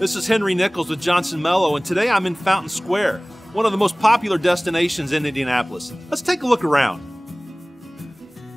This is Henry Nichols with Johnson Melloh, and today I'm in Fountain Square, one of the most popular destinations in Indianapolis. Let's take a look around.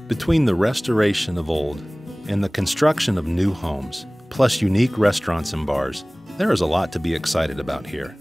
Between the restoration of old and the construction of new homes, plus unique restaurants and bars, there is a lot to be excited about here.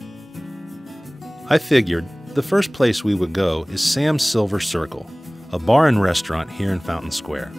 I figured the first place we would go is Sam's Silver Circle, a bar and restaurant here in Fountain Square.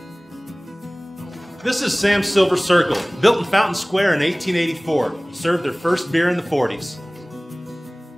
This is Sam's Silver Circle, built in Fountain Square in 1884. Served their first beer in the 40s.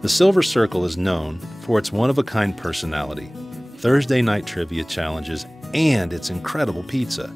The Silver Circle is known for its one of a kind personality, Thursday night trivia challenges, and its incredible pizza.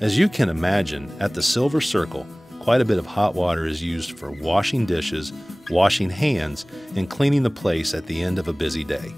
As you can imagine, at the Silver Circle, quite a bit of hot water is used for washing dishes, washing hands, and cleaning the place at the end of a busy day.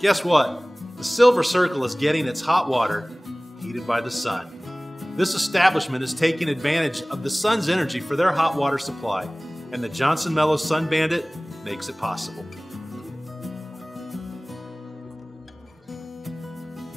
Guess what? The Silver Circle is getting its hot water heated by the sun. This establishment is taking advantage of the sun's energy for their hot water supply, and the Johnson Melloh Sun Bandit makes it possible.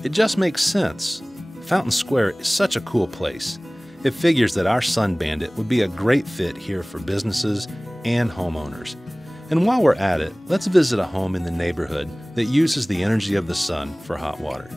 It just makes sense. Fountain Square is such a cool place. It figures that our Sun Bandit would be a great fit here for businesses and homeowners. And while we're at it, let's visit a home in the neighborhood that uses the energy of the sun for hot water.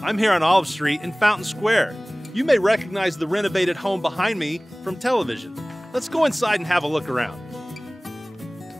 I'm here on Olive Street in Fountain Square. You may recognize the renovated home behind me from television. Let's go inside and have a look around.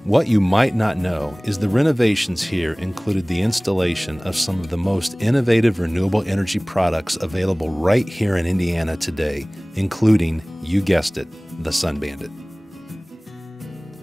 What you might not know is the renovations here included the installation of some of the most innovative renewable energy products available right here in Indiana today, including, you guessed it, the Sun Bandit.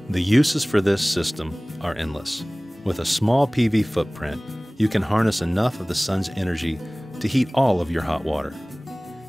The uses for this system are endless. With a small PV footprint, you can harness enough of the sun's energy to heat all of your hot water.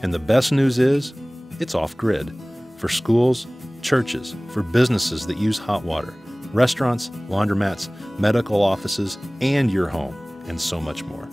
And the best news is, it's off grid for schools, churches, for businesses that use hot water restaurants, laundromats, medical offices, and your home, and so much more.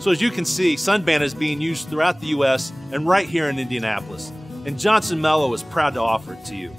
So, as you can see, Sun Bandit is being used throughout the U.S. and right here in Indianapolis, and Johnson Melloh is proud to offer it to you.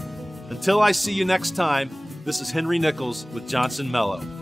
Until I see you next time, this is Henry Nichols with Johnson Melloh.